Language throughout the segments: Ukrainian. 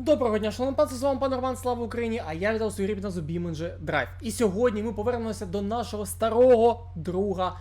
Доброго дня, шановні панці, з вами пан Роман, слава Україні, а я вітаю свою на зубі Менже Драйв. І сьогодні ми повернемося до нашого старого друга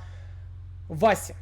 Васі.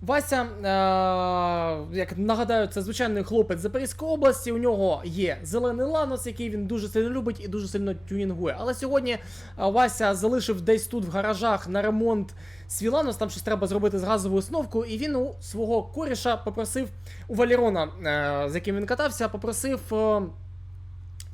Вася, е- як нагадаю, це звичайний хлопець Запорізької області. У нього є зелений ланос, який він дуже сильно любить і дуже сильно тюнінгує. Але сьогодні е, Вася залишив десь тут в гаражах на ремонт свій ланос, там щось треба зробити з газовою установкою, і він у свого коріша попросив у Валерона, е- з яким він катався, попросив. е,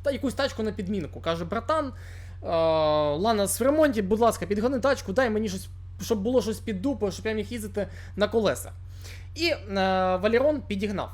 та якусь тачку на підмінку. Каже, братан, е, Ланос в ремонті, будь ласка, підгони тачку, дай мені щось, щоб було щось під дупою, щоб я міг їздити на колесах. І е, Валерон підігнав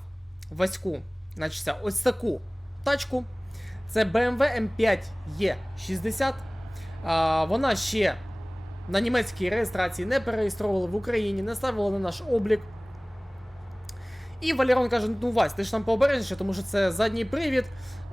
Ваську, значить, ось таку тачку. Це BMW M5 E60. Е, вона ще на німецькій реєстрації не перереєстровували в Україні, не ставили на наш облік. І Валерон каже: ну Вась, ти ж там пообережніше, тому що це задній привід,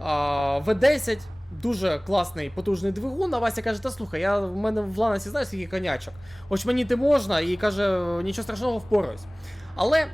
а, V10, дуже класний потужний двигун. А Вася каже: Та слухай, я в мене в Ланосі знаєш скільки конячок. Хоч мені ти можна, і каже, нічого страшного впораюсь. Але е,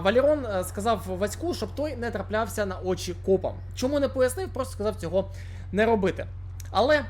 Валерон е, сказав Ваську, щоб той не траплявся на очі копам. Чому не пояснив, просто сказав цього не робити. Але.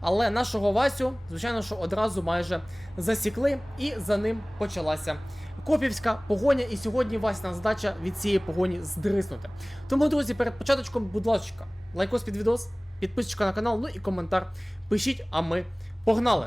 Але нашого Васю, звичайно, що одразу майже засікли, і за ним почалася копівська погоня. І сьогодні Васіна задача від цієї погоні здриснути. Тому, друзі, перед початочком, будь ласка, лайкос під відос, підписочка на канал, ну і коментар пишіть, а ми погнали.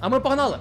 А ми погнали.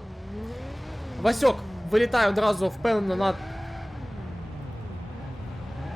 Васьок вилітає одразу впевнено на.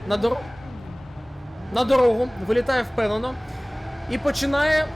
На дорогу. На дорогу, вилітає впевнено. І починає.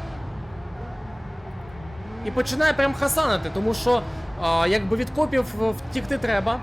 І починає прям хасанити, тому що а, якби від копів втікти треба.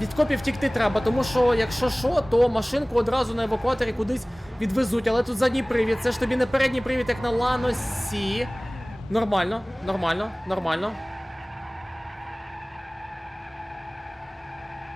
Від копів втікти треба, тому що якщо що, то машинку одразу на евакуаторі кудись відвезуть. Але тут задній привід, це ж тобі не передній привід, як на Ланосі. Нормально, нормально, нормально.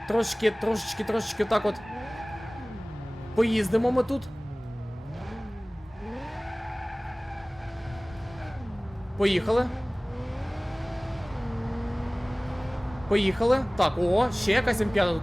Трошки, трошечки, трошечки так от. Поїздимо ми тут. Поїхали. Поїхали. Так, о, ще якась М5 тут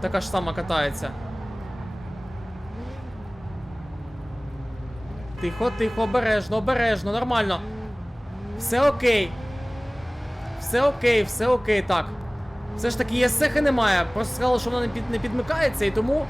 така ж сама катається. Тихо, тихо, обережно, обережно, нормально. Все окей. Все окей, все окей, так. Все ж таки ЄСехи немає. Просто сказали, що вона не, під, не підмикається і тому.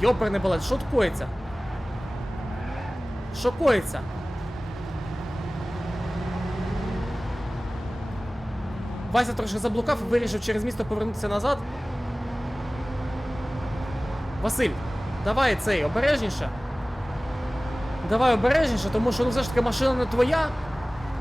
Йоперний балет, що тут коїться? Що коїться? Вася трошки заблукав і вирішив через місто повернутися назад. Василь, давай цей обережніше. Давай обережніше, тому що ну все ж таки машина не твоя.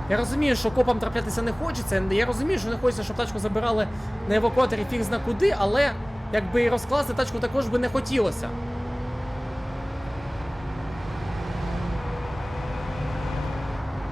Я розумію, що копам траплятися не хочеться. Я розумію, що не хочеться, щоб тачку забирали на евакуаторі фіг зна куди, але якби і розкласти тачку також би не хотілося.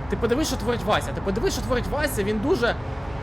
Ти подивись, що творить Вася. Ти подивись, що творить Вася, він дуже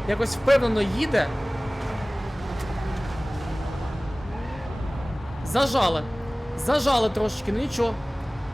якось впевнено їде. Зажали. Зажали трошечки, ну нічого.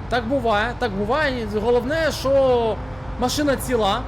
Так буває, так буває. Головне, що машина ціла.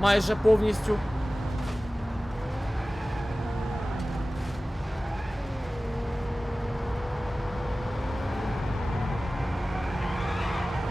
Майже повністю.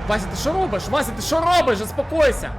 Вася, ти що робиш? Вася, ти що робиш? Заспокойся!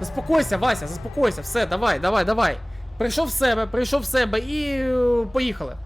Заспокойся, Вася, заспокойся, все, давай, давай, давай. Прийшов в себе, прийшов в себе і е, поїхали.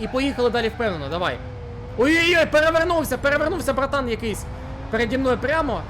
І поїхали далі впевнено, давай. Ой-ой-ой, перевернувся, перевернувся, братан якийсь. Переді мною прямо.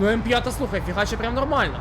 Ну М5, слухай, фігаче прям нормально.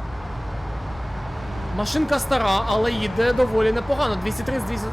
Машинка стара, але їде доволі непогано. 230, 200...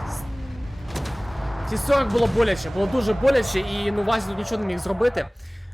240 було боляче, було дуже боляче, і ну Вася тут нічого не міг зробити.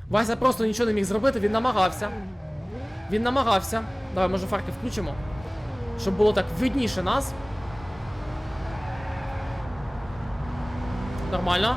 Вася просто нічого не міг зробити, він намагався. Він намагався. Давай, може фарки включимо. Щоб було так видніше нас. Нормально.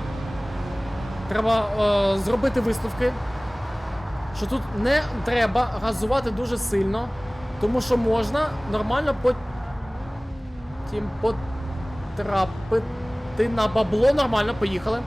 Треба е, зробити висновки. Що тут не треба газувати дуже сильно. Тому що можна нормально потім потрапити на бабло. Нормально, поїхали.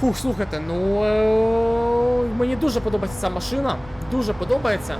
Фух, слухайте, ну е, мені дуже подобається ця машина. Дуже подобається.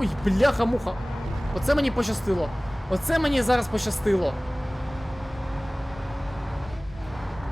Ой, бляха-муха. Оце мені пощастило. Оце мені зараз пощастило.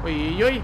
Ой-ой-ой.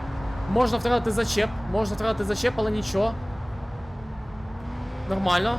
Можна втратити зачеп. Можна втратити зачеп, але нічого. Нормально.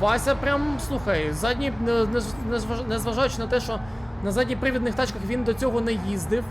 Вася прям, слухай, задній, не, не, не, зваж- незважаючи на те, що на задньопривідних тачках він до цього не їздив.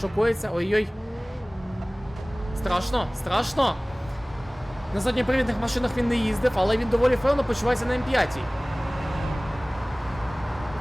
Шокується. Ой-ой. Страшно, страшно. На задньопривідних машинах він не їздив, але він доволі певно почувається на М5.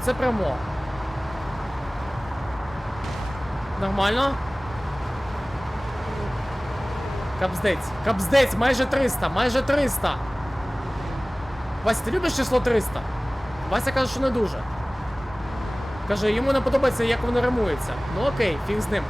Це прямо. Нормально. Капздець. Капздець, майже 300, майже 300. Вася, ти любиш число 300? Вася каже, що не дуже. Каже, йому не подобається, як воно римується. Ну окей, фіг з ним.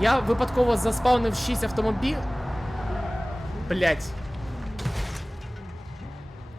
Я випадково заспавнив 6 автомобіль. Блять.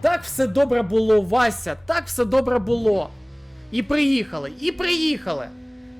Так все добре було, Вася. Так все добре було. І приїхали, і приїхали.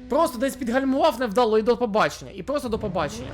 Просто десь підгальмував невдало і до побачення. І просто до побачення.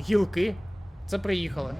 Гілки. Це приїхали.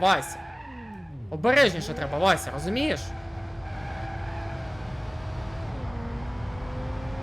Вася. Обережніше треба, Вася, розумієш?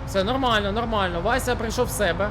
Все нормально, нормально. Вася прийшов в себе.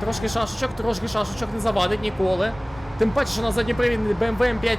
Трошки шашечок, трошки шашечок не завадить ніколи. Тим паче, що на задньопривідний BMW M5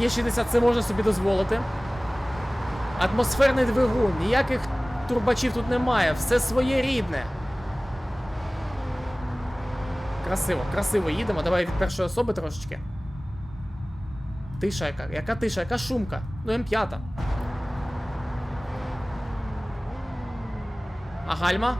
Е60 це можна собі дозволити. Атмосферний двигун, ніяких турбачів тут немає, все своє рідне. Красиво, красиво їдемо. Давай від першої особи трошечки. Тиша яка, яка тиша, яка шумка? Ну М5. А гальма?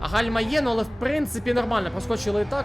А гальма є, ну але в принципі нормально. Проскочили і так.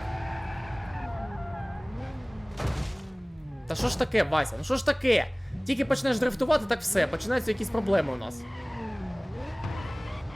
Та що ж таке, Вася? Ну що ж таке? Тільки почнеш дрифтувати, так все, починаються якісь проблеми у нас.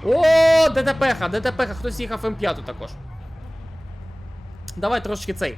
О, ДТП-ха, ДТП-ха, хтось їхав М5 також. Давай трошки цей.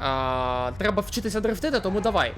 А, треба вчитися дрифтити, тому давай.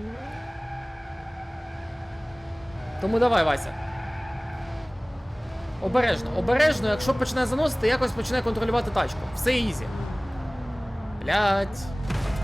Тому давай, Вася. Обережно, обережно, якщо почне заносити, якось почне контролювати тачку. Все ізі. Блять.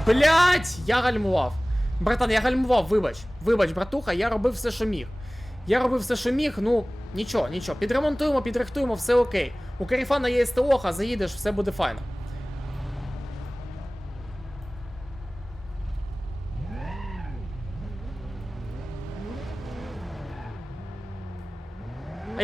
Блять! Я гальмував. Братан, я гальмував, вибач. Вибач, братуха, я робив все, що міг. Я робив все, що міг, ну, нічого, нічого. Підремонтуємо, підрихтуємо, все окей. У Каріфана є СТОХа, заїдеш, все буде файно.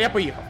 А я поїхав.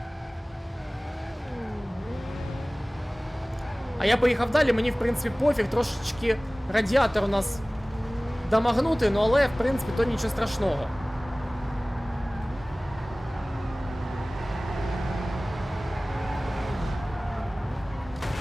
А я поїхав далі, мені в принципі пофіг, трошечки радіатор у нас дамагнути, ну але в принципі то нічого страшного.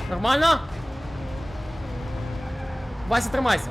Нормально? Вася, тримайся.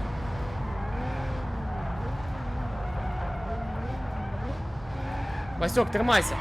Васьок, тримайся.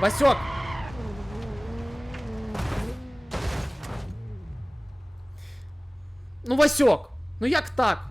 Васьок! Ну, Васьок! Ну як так?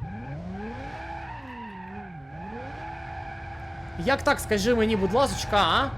Як так, скажи мені, будь ласочка, а?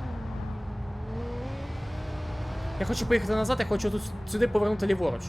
Я хочу поїхати назад, я хочу тут сюди повернути ліворуч.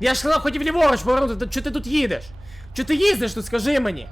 Я ж сказав, хотів ліворуч повернути, чого ти тут їдеш? Чого ти їздиш тут, скажи мені?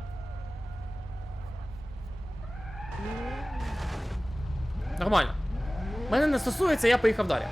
Нормально. Мене не стосується, я поїхав далі.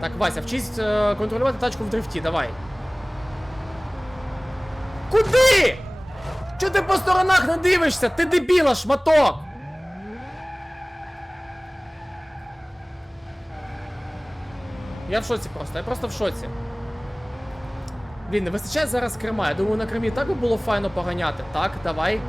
Так, Вася, вчись е, контролювати тачку в дрифті, давай. Куди? Чого ти по сторонах не дивишся? Ти дебіла, шматок! Я в шоці просто, я просто в шоці. Блін, не вистачає зараз Крима. Я думаю, на Кримі так би було файно поганяти. Так, давай.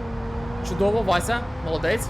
Чудово, Вася, молодець.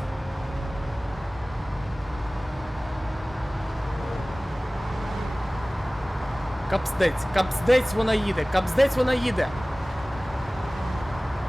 Капздець, капздець вона їде, капздець вона їде.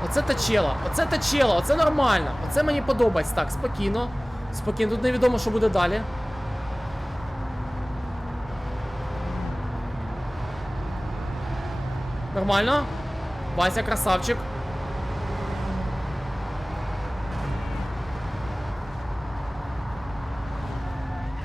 Оце та чела, оце та чела, оце нормально. Оце мені подобається. Так, спокійно. Спокійно, тут невідомо, що буде далі. Нормально. Вася красавчик.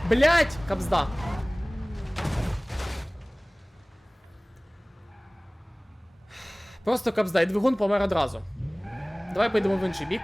Блять, капзда. Просто капзда, і двигун помер одразу. Давай поїдемо в інший бік.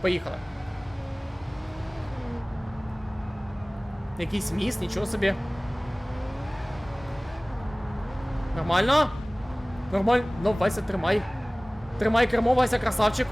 Поїхали. Якийсь міст, нічого собі. Нормально? Нормально. Ну, Вася, тримай. Тримай кермо, Вася, красавчик.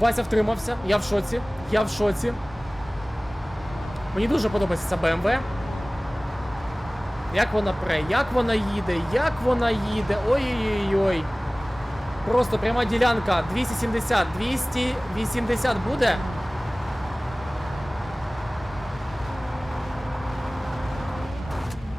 Вася втримався. Я в шоці. Я в шоці. Мені дуже подобається ця BMW. Як вона пре, як вона їде, як вона їде. Ой-ой-ой. Просто пряма ділянка. 270, 280 буде.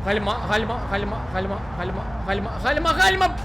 Гальма, гальма, гальма, гальма, гальма, гальма, гальма, гальма.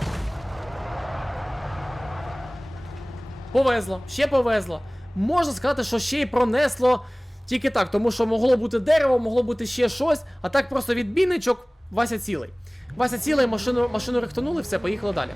Повезло, ще повезло. Можна сказати, що ще й пронесло тільки так, тому що могло бути дерево, могло бути ще щось, а так просто відбійничок, Вася цілий. Вася цілий, машину, машину рихтанули, все, поїхали далі.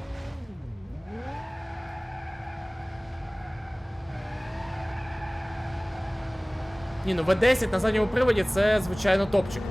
Ні, ну В10 на задньому приводі це, звичайно, топчик.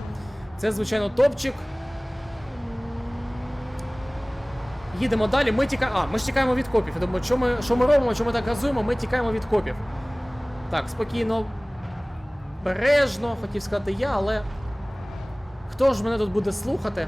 Це, звичайно, топчик. Їдемо далі, ми тікаємо. А, ми ж тікаємо від копів. Я думаю, що ми, що ми робимо, що ми так газуємо, ми тікаємо від копів. Так, спокійно. Бережно, хотів сказати я, але. Хто ж мене тут буде слухати?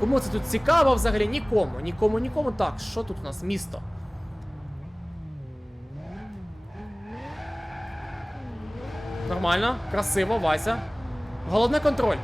Кому це тут цікаво взагалі? Нікому, нікому, нікому. Так, що тут у нас? Місто. Нормально, красиво, Вася. Головне контроль.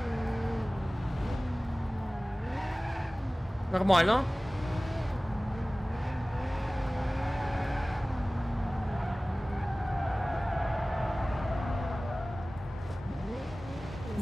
Нормально.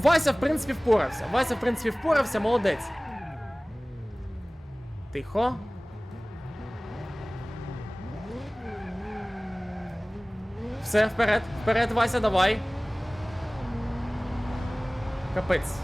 Вася, в принципі, впорався. Вася, в принципі, впорався, молодець. Тихо. Все, вперед, вперед, Вася, давай. Капець.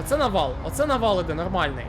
Оце навал, оце навал іде нормальний.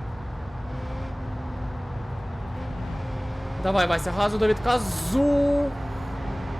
Давай, Вася, газу до відказу.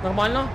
Нормально?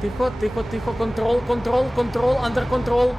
Тихо, тихо, тихо, контрол, контрол, контрол, андер контрол.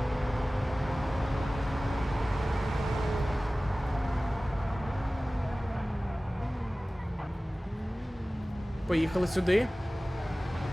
Поїхали сюди.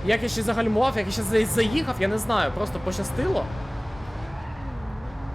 Як я ще загальмував, як я ще заїхав, я не знаю, просто пощастило.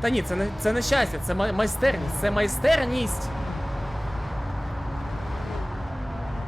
Та ні, це не це не щастя, це май- майстерність, це майстерність.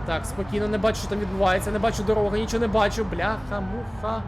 Так, спокійно, не бачу, що там відбувається, не бачу дороги, нічого не бачу. Бляха, муха.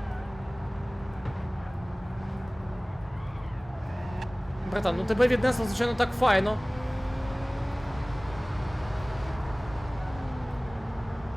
Братан, ну тебе віднесло, звичайно, так файно.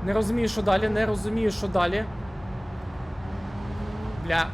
Не розумію, що далі, не розумію, що далі. Бля.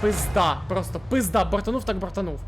Пизда, просто пизда, бортанув так бортанув.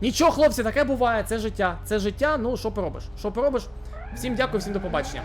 Нічого, хлопці, таке буває, це життя. Це життя, ну що поробиш? Що поробиш? Всім дякую, всім до побачення.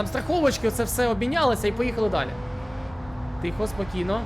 Там страховочки, це все обмінялося і поїхали далі. Тихо, спокійно.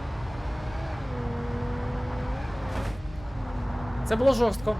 Це було жорстко.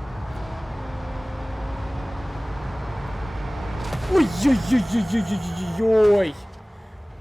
Ой-ой-ой-ой-ой-ой-ой!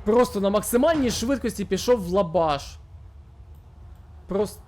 Просто на максимальній швидкості пішов в лабаш. Просто.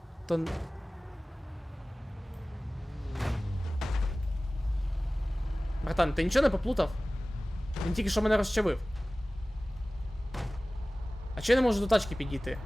Братан, ти нічого не поплутав? Він тільки що мене розчавив. А чи я не можу до тачки підійти?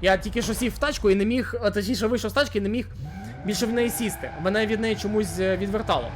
Я тільки що сів в тачку і не міг, точніше вийшов з тачки і не міг більше в неї сісти. Мене від неї чомусь е, відвертало.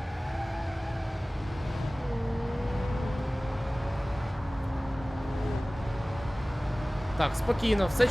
Так, спокійно, все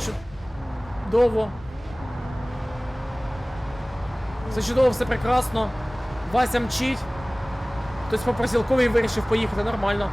чудово. Все чудово, все прекрасно. Вася мчить. Хтось по просілковій вирішив поїхати нормально.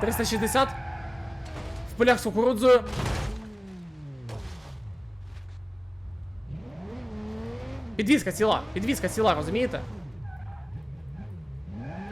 Триста шістдесят. В полях з кукурудзою. Підвізка ціла, підвізка ціла, розумієте?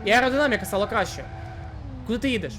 І аеродинаміка стала краще. Куди ти їдеш?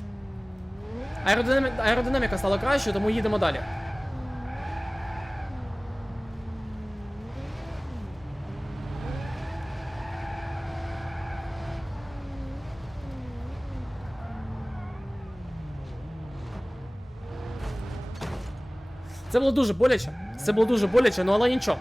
Аеродинаміка, аеродинаміка стала краще, тому їдемо далі. Це було дуже боляче. Це було дуже боляче, ну але нічого.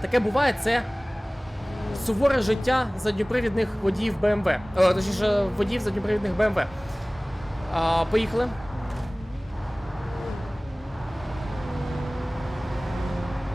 Таке буває, це суворе життя задньопривідних водіїв BMW. О, точніше, водіїв задньопривідних BMW. А, поїхали.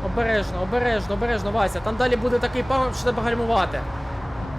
Обережно, обережно, обережно, Вася. Там далі буде такий пагорб, що треба гальмувати.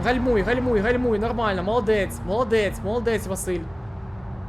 Гальмуй, гальмуй, гальмуй, нормально, молодець, молодець, молодець, Василь.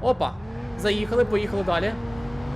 Опа. Заїхали, поїхали далі.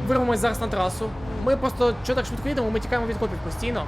Вирвемось зараз на трасу. Ми просто що так швидко їдемо, ми тікаємо від копів постійно.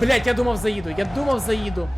Блять, я думав заїду, я думав заїду.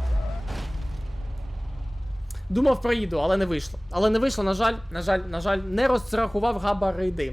Думав проїду, але не вийшло. Але не вийшло, на жаль, на жаль, на жаль, не розрахував габариди.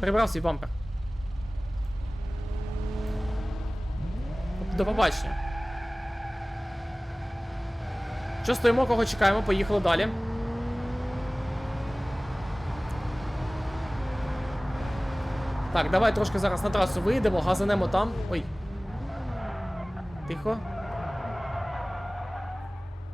Прибрав свій бампер. До побачення. Що стоїмо, кого чекаємо? Поїхали далі. Так, давай трошки зараз на трасу вийдемо, газанемо там. Ой. Тихо.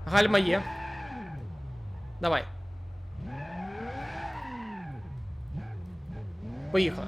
Гальма є. Давай. Поїхали.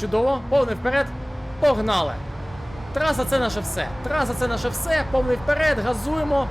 Чудово, повний вперед. Погнали! Траса це наше все. Траса це наше все. Повний вперед, газуємо.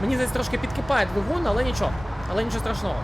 Мені здесь трошки підкипає двигун, але нічого. Але нічого страшного.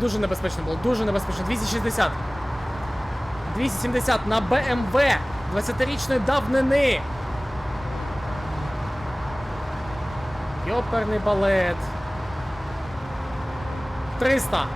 Дуже небезпечно було, дуже небезпечно. 260. 270 на BMW 20-річної давнини. Йоперний балет. 300.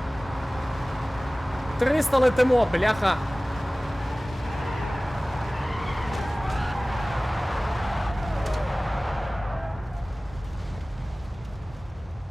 300 летимо, бляха.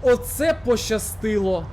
Оце пощастило.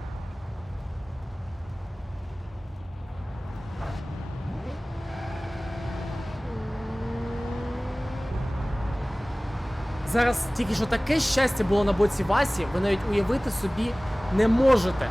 Зараз тільки що таке щастя було на боці Васі, ви навіть уявити собі не можете.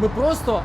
Ми просто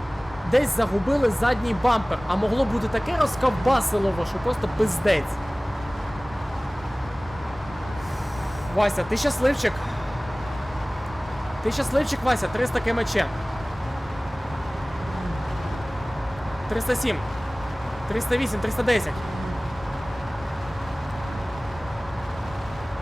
десь загубили задній бампер, а могло бути таке розковбасилово, що просто пиздець. Вася, ти щасливчик. Ти щасливчик, Вася, 300 кмч. 307. 308, 310.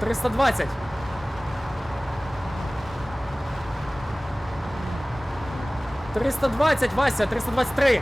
320. Триста двадцять, Вася, 323.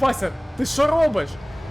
Вася, ти що робиш?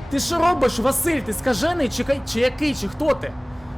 Ти що робиш, Василь? Ти скажений чи, чи який, чи хто ти?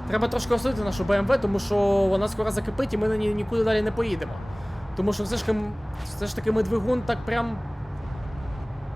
Треба трошки осудити нашу БМВ, тому що вона скоро закипить і ми на ній нікуди далі не поїдемо. Тому що все ж, все ж таки ми двигун так прям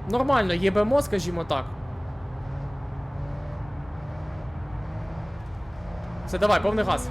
нормально єбемо, скажімо так. Все, давай, повний газ.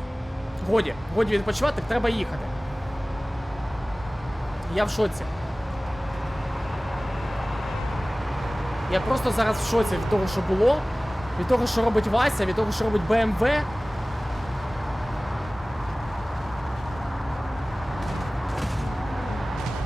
Годі, годі відпочивати, треба їхати. Я в шоці. Я просто зараз в шоці від того, що було, від того, що робить Вася, від того, що робить БМВ.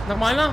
Нормально?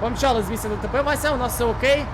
Помчали з місця ДТП, Вася, у нас все окей.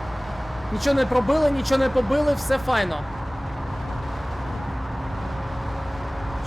Нічого не пробили, нічого не побили, все файно.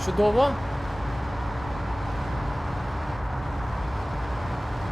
Чудово.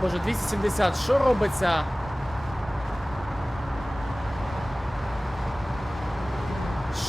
Боже, 270, що робиться?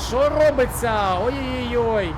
Що робиться? Ой-ой-ой.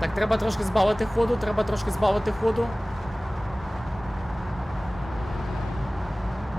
Так, треба трошки збавити ходу, треба трошки збавити ходу.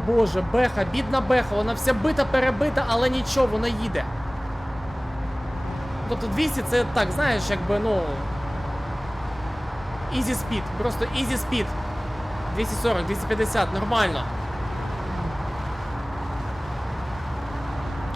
боже, беха, бідна беха, вона вся бита, перебита, але нічого, вона їде. Тобто 200 це так, знаєш, якби, ну. Easy speed, просто easy speed. 240, 250, нормально.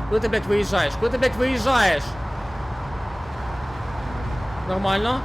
Куди ти, блядь, виїжджаєш? Куди ти, блядь, виїжджаєш? Нормально.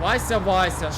Вася, Вася.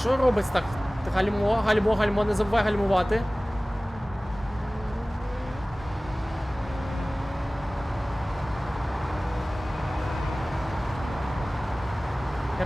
Що робить так? Гальмо, гальмо, гальмо, не забувай гальмувати.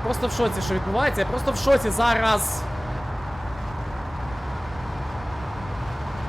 Просто в шоці, що відбувається, я просто в шоці зараз.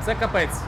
Це капець.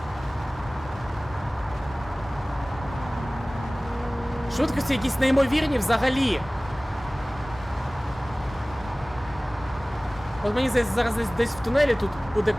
Швидкості якісь неймовірні взагалі. От мені зараз десь в тунелі тут буде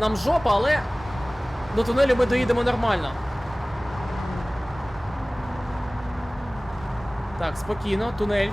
нам жопа, але до тунелю ми доїдемо нормально. Так, спокійно, тунель.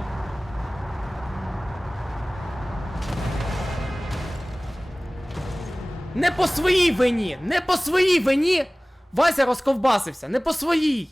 Не по своїй вині! Не по своїй вині! Вася розковбасився, не по своїй!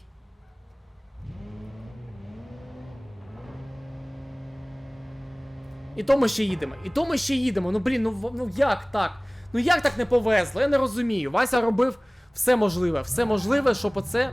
І то ми ще їдемо. І то ми ще їдемо. Ну блін, ну, ну як так? Ну як так не повезло? Я не розумію. Вася робив все можливе, все можливе, щоб оце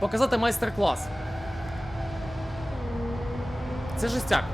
показати майстер-клас. Це жестяк.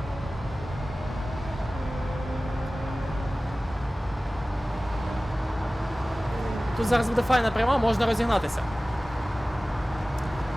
Тут зараз буде файна пряма, можна розігнатися.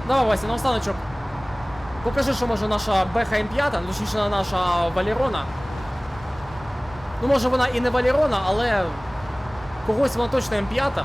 Давай, Вася, на останочок. Покажи, що може наша Беха М5, ну, точніше наша Валерона. Ну, може вона і не Валерона, але когось вона точно М5.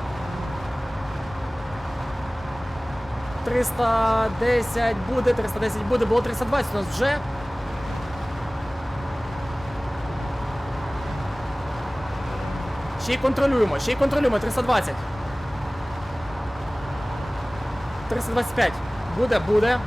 310 буде, 310 буде, було 320 у нас вже. Ще й контролюємо, ще й контролюємо, 320. 325. Буде, буде.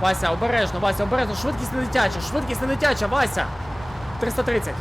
Вася, обережно, Вася, обережно, швидкість не дитяча, швидкість не дитяча, Вася. 330.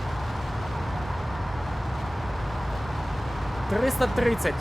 330.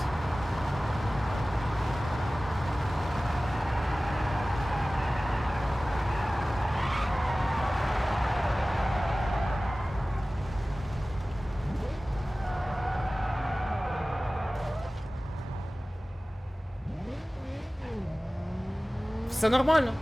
Все нормально.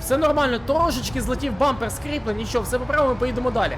Все нормально, трошечки злетів бампер скріплень, нічого, все поправимо, ми поїдемо далі.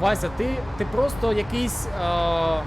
Вася, ти, ти просто якийсь е-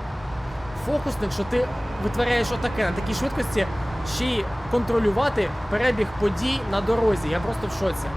фокусник, що ти витворяєш отаке на такій швидкості ще й контролювати перебіг подій на дорозі. Я просто в шоці.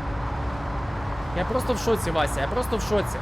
Я просто в шоці, Вася, я просто в шоці.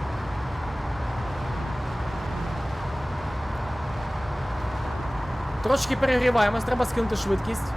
Трошки перегріваємось, треба скинути швидкість.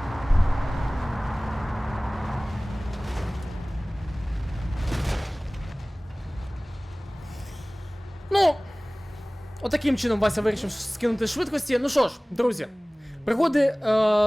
Ну, отаким чином Вася вирішив скинути швидкості. Ну що ж, друзі, пригоди е,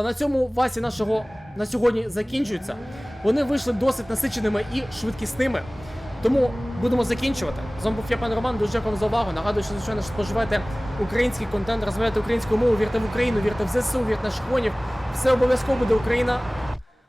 на цьому Васі нашого на сьогодні закінчуються. Вони вийшли досить насиченими і швидкісними. Тому будемо закінчувати. З вами був я пан Роман. Дуже дякую вам за увагу. Нагадую, що звичайно що споживаєте український контент, розвиваєте українську мову, вірте в Україну, вірте в ЗСУ, вірте наших воїнів. Все обов'язково буде Україна.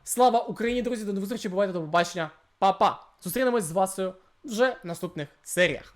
Слава Україні, друзі! До нових зустрічей, бувайте до побачення. Па-па! Зустрінемось з Васою вже в наступних серіях.